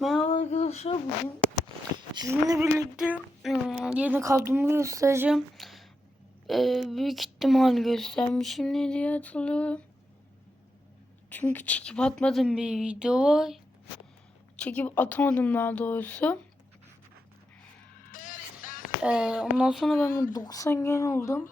Merhaba arkadaşlar bugün sizinle birlikte ım, yeni kadromu göstereceğim. Ee, büyük ihtimal göstermişim ne diye hatırlıyorum. Çünkü çekip atmadığım bir video var. Çekip atamadım daha doğrusu. Ee, ondan sonra ben de 90 gen oldum.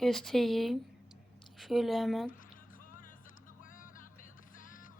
Göstereyim. Şöyle hemen.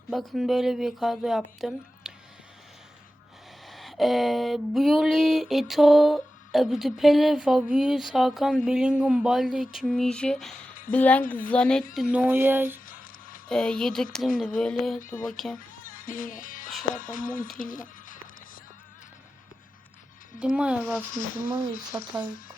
Bakın böyle bir kadro yaptım. Ee, Buyoli, Eto, Abdülpele, Fabius, Hakan, Bellingham, Balde, Kimmich, Blank, Zanetti, Neuer. Ee, yedeklim de böyle. Dur bakayım. Bir şey yapalım. Montella. Dimaya kalsın. Dimaya satar yok.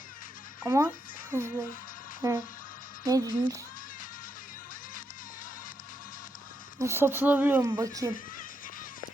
Ama hızlı. Ne dediniz? Satılabiliyor mu bakayım.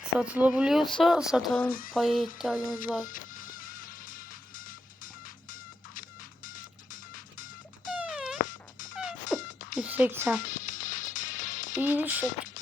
Satılabiliyorsa satalım paya ihtiyacımız var. Yüz seksen. İyi bir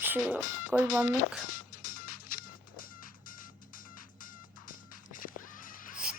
şey yok.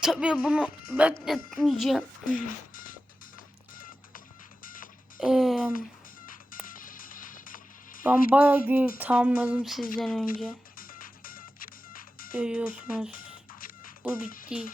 Tabii bunu bekletmeyeceğim. Eee ben bayağı görev tamamladım sizden önce. Görüyorsunuz. Bu bitti.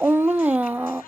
Ama ne ya?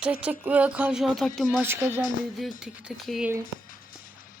Tek tek böyle karşıya taktım maç kazandı diye tek tek gelin.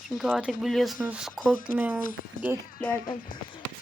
Çünkü artık biliyorsunuz korkmuyor geçlerden.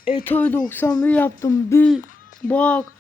Eto'yu 91 yaptım. Bir bak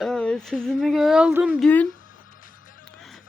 e, sözümü göre aldım dün.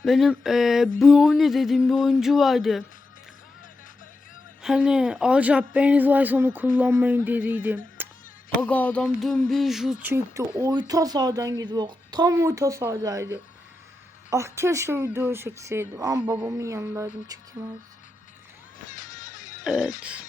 Benim e, Brownie dediğim bir oyuncu vardı. Hani alacaklarınız varsa onu kullanmayın dediydim. Aga adam dün bir şut çekti. Orta sahadan gidiyor. Tam orta sahadaydı. Ah keşke video çekseydim. Ama babamın yanındaydım çekemezdim. Evet.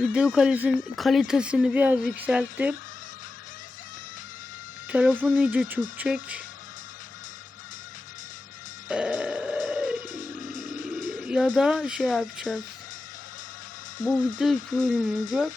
Video kalitesini, kalitesini biraz yükselttim. Telefon iyice çökecek. Ya da şey yapacağız. Bu video üç bölüm olacak.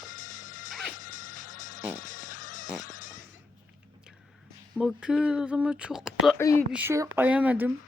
Bakıyoruz ama çok da iyi bir şey ayamadım.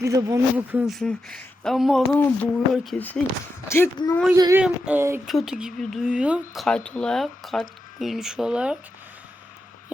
Bir de bana bakıyorsun. Ama adamı duyuyor kesin. Teknolojim e, kötü gibi duyuyor. Kayıt olarak, kayıt görünüş olarak.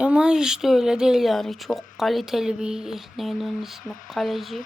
Ama hiç de öyle değil yani. Çok kaliteli bir neydi onun ismi kaleci.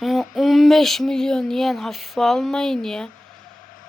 Yani 15 milyon yen hafife almayın ya.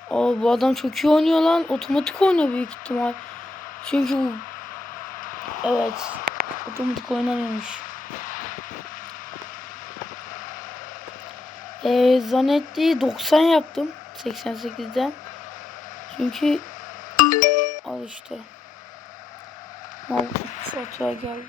O bu adam çok iyi oynuyor lan. Otomatik oynuyor büyük ihtimal. Çünkü bu evet otomatik oynamıyormuş. Ee, Zanetti 90 yaptım 88'den. Çünkü al işte. Mal fatura geldi.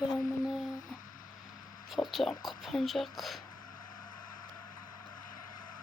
Paramına faturam kapanacak.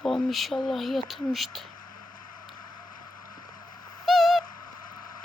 Babam inşallah yatırmıştı.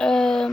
Ee,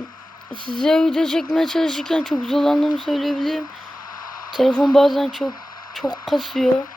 size video çekmeye çalışırken çok zorlandığımı söyleyebilirim. Telefon bazen çok çok kasıyor.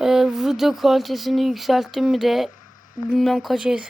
Ee, video kalitesini yükselttim mi de bilmem kaç F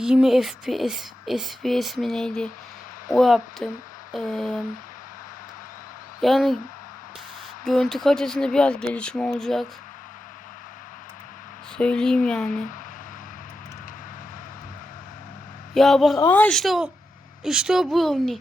20 FPS FPS mi neydi o yaptım. Ee, yani görüntü kalitesinde biraz gelişme olacak. Söyleyeyim yani. Ya bak aa işte o. İşte o bu oyunu.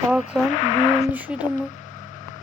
Hakan oyunu şurada mı?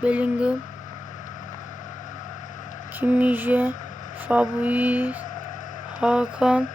Bellingham. Kimmich. Fabrice. Hakan.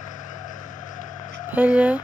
Pele.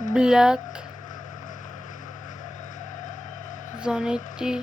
Black. Zanetti.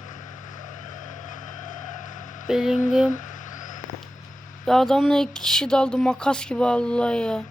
Bellingham. Ya adamla iki kişi daldı makas gibi aldılar ya.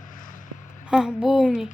Hah bu oyunu.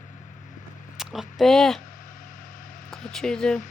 Ah be. Kaçırdım.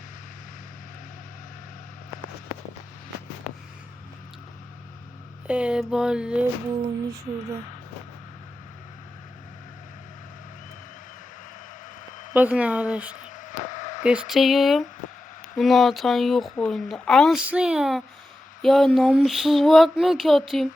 Eee böyle bu oyunu şurada. Bakın arkadaşlar. Gösteriyorum. Bunu atan yok oyunda. Ansın ya. Ya namussuz bırakmıyor ki atayım.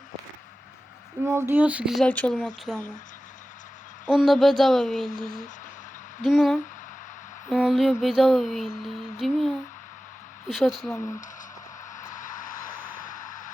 Ronaldo nasıl güzel çalım atıyor ama. Onu da bedava verildi. Değil mi lan? Ronaldo bedava verildi. Değil mi ya? Hiç hatırlamıyorum.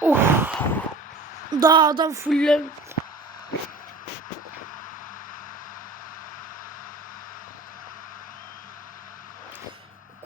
Of. Daha adam fulle.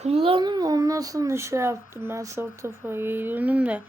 Kullandım ondan sonra şey yaptım. Ben Saltafa'ya yürüdüm de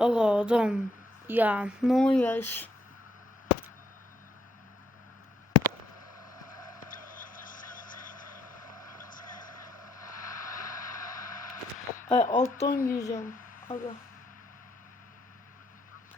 Allah adam. Ya ne yaş? Ay alttan gireceğim. Aga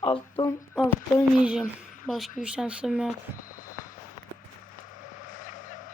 alttan alttan gireceğim başka bir şansım yok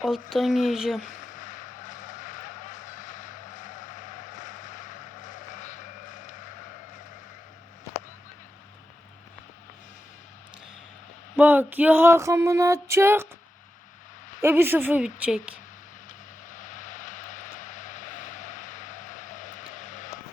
alttan gireceğim Bak ya Hakan bunu atacak ya bir sıfır bitecek.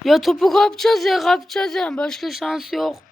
Ya topu kapacağız ya kapacağız yani başka şans yok.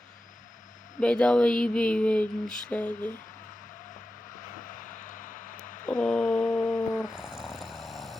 Bedava bir vermişlerdi. Oh,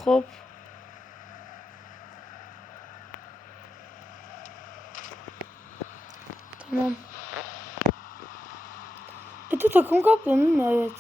hop. Tamam. Ete takım kaptanı mı? Evet.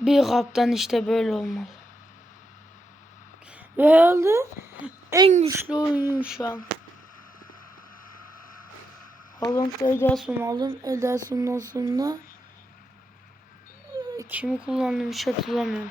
Bir kaptan işte böyle olmalı. Ve herhalde en güçlü oyuncu şu an. Haaland Ederson alın. Ederson'dan sonra kimi kullandım hiç hatırlamıyorum.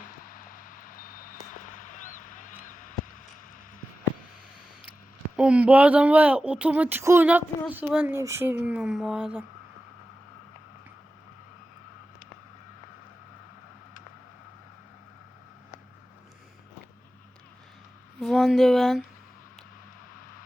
Oğlum bu adam var ya otomatik oynatmıyorsa ben ne bir şey bilmiyorum bu adam. Van de Ven.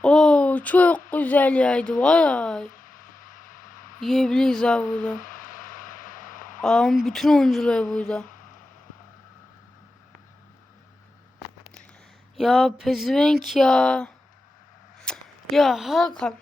Oo çok güzel yaydı vay. Yiyebiliriz abi burada. Ağam bütün oyuncular burada. Ya pezevenk ya. Ya Hakan.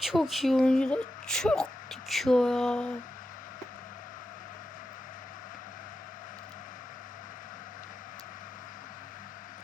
Çok iyi oyuncular. Çok dikiyor ya.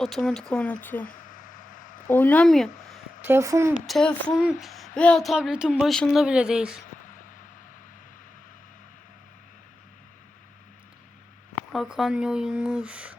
Otomatik oynatıyor. Oynamıyor. Telefon, telefon veya tabletin başında bile değil. Hakan yoymuş.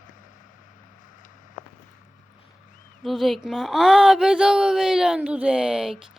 Dudek mi? Aa bedava verilen Dudek.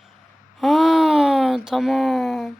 Ha tamam.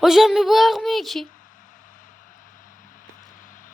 Hocam bir bırakmıyor ki.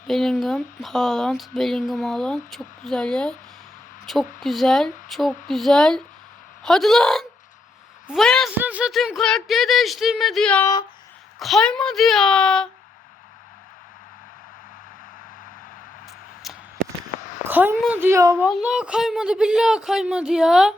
Bellingham, Haaland, Bellingham, Haaland. Çok güzel ya. Çok güzel, çok güzel. Hadi lan. Vay anasını satayım karakteri değiştirmedi ya. Kaymadı ya. Kaymadı ya. Vallahi kaymadı. Billahi kaymadı ya.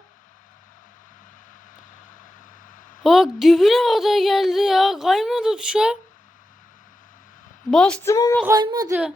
Bak dibine kadar geldi ya. Kaymadı tuşa. Bastım ama kaymadı.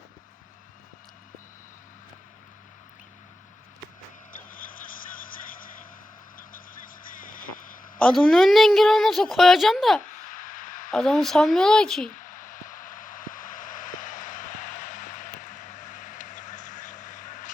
Adamın önüne engel olmasa koyacağım da. Adamı salmıyorlar ki.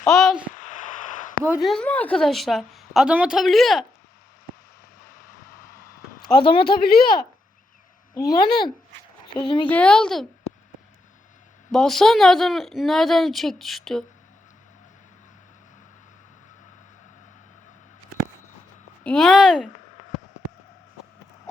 Al. Gördünüz mü arkadaşlar? Adam atabiliyor. Adam atabiliyor. Kullanın. Sözümü geri aldım. Baksana nereden nereden çek düştü. Ya.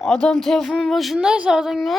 Adam telefonun başındaysa adam ya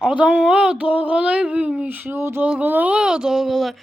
Adam var ya dalgalayı büyümüş. O dalgalar var ya dalgalar.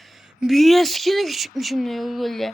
Bir eskini küçükmüşüm diyor böyle.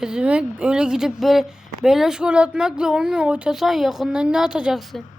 Pezevenk öyle gidip böyle beleş gol atmakla olmuyor. Ortasan yakından ne atacaksın?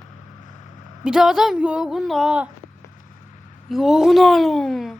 Bir de adam yorgun da. Yorgun hala.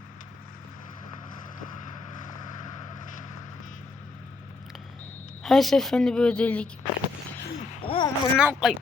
Her seferinde böyle delik. Amına koyayım.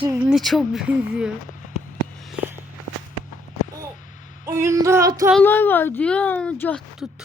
Şu ikisi çok benziyor. Oyunda hatalar var diyor ama cat tut.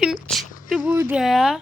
Kim çıktı burada ya?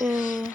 Ee,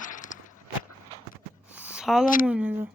sağlam oynadı.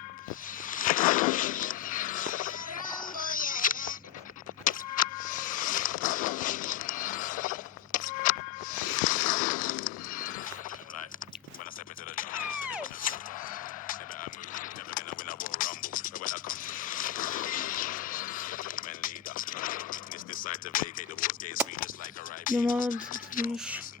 Yo, listen.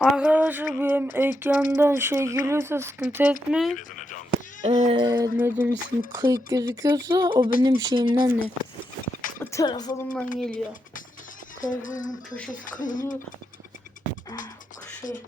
Arkadaşlar benim ekrandan şey geliyorsa sıkıntı etmeyin. Ee, ne demişsin kayık gözüküyorsa o benim şeyimden de. O telefonumdan geliyor. Telefonumun köşesi kayılıyor. Ah, Şey.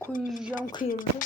Koyacağım kıyıldı.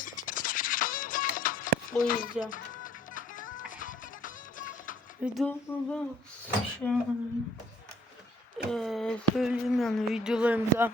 Yüzden. Videomda şu an ee, söyleyeyim yani videolarımda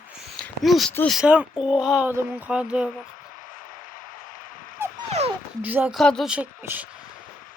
nasıl desem oha adamın kadroya bak güzel kadro çekmiş.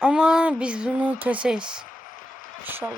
Ama biz bunu keseriz. İnşallah.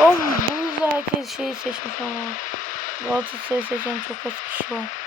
Oğlum bu yüzden herkes şeyi seçmiş ama. Galatasaray'ı seçen çok az kişi var.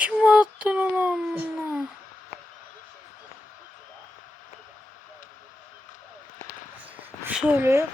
Kim attı onu amına? Şöyle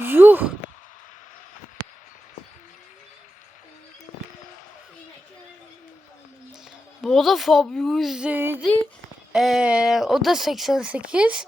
Yuh. Bu da Fabio yüzdeydi. Ee, o da 88.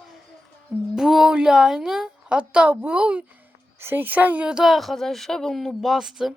Bu ile aynı. Hatta bu 87 arkadaşlar. Ben onu bastım.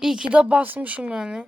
İyi ki de basmışım yani.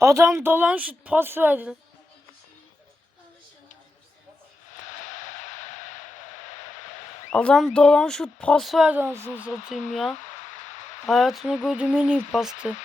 Adam dolan şut pas verdi. Adam dolan şut pas verdi anasını satayım ya. Hayatımda gördüğüm en iyi pastı.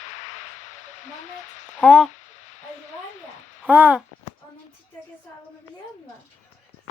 Ha Ali var ya, ha. onun TikTok hesabını biliyor musun?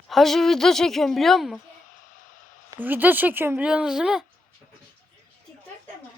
Hacı video çekiyorum biliyor musun? Video çekiyorum biliyorsunuz değil mi? TikTok'ta mı?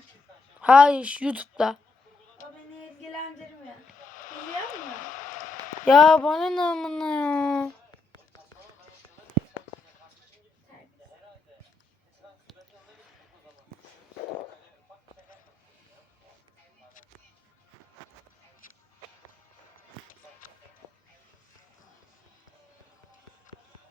Hayır YouTube'da. O beni ilgilendirmiyor. Biliyor musun? Ya bana ne amına ya.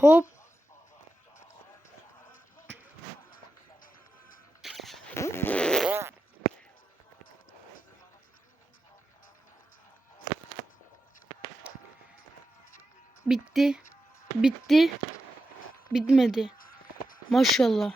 Hop. Bitti. Bitti. Bitmedi. Maşallah.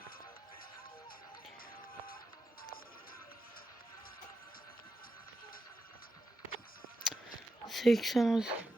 Seksen Aa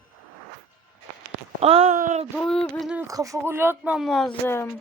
doğru benim kafa golü atmam lazım.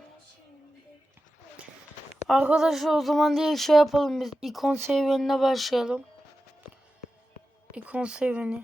Arkadaşlar o zaman diye şey yapalım biz. ikon serüvenine başlayalım. İkon serüveni.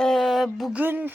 Ee, bugün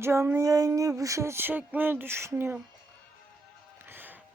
canlı yayın gibi bir şey çekmeyi düşünüyorum.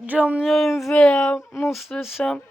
Canlı veya nasıl desem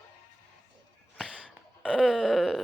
ee,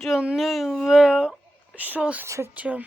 canlı yayın veya short çekeceğim.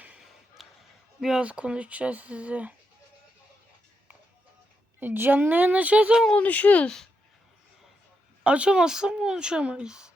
Biraz konuşacağız size. Canlı yayın açarsan konuşuruz. Açamazsam konuşamayız.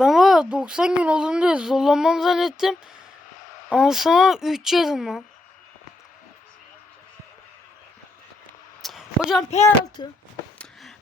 Ben var ya 90 gün olduğunu diye zorlanmam zannettim. Ama sonra 3 yedim lan. Hocam penaltı.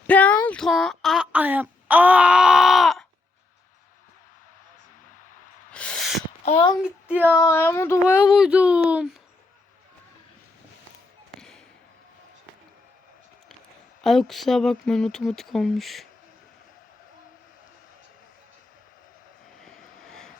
Penaltı. Aa, ayağım. Aa! Ayağım gitti ya. Ayağımı duvara vurdum. Ay kusura bakmayın otomatik olmuş.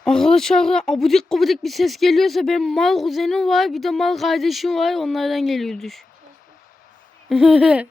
Arkadaşlar abudik abudik bir ses geliyorsa benim mal kuzenim var bir de mal kardeşim var onlardan geliyordur.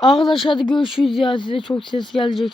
Arkadaşlar hadi görüşürüz ya size çok ses gelecek.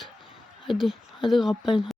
Hadi hadi kapayın.